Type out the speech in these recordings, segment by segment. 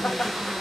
ハハハハ!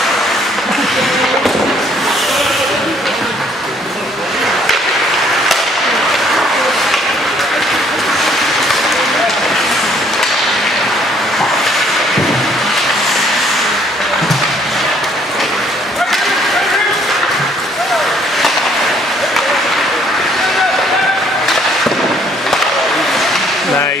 Nice.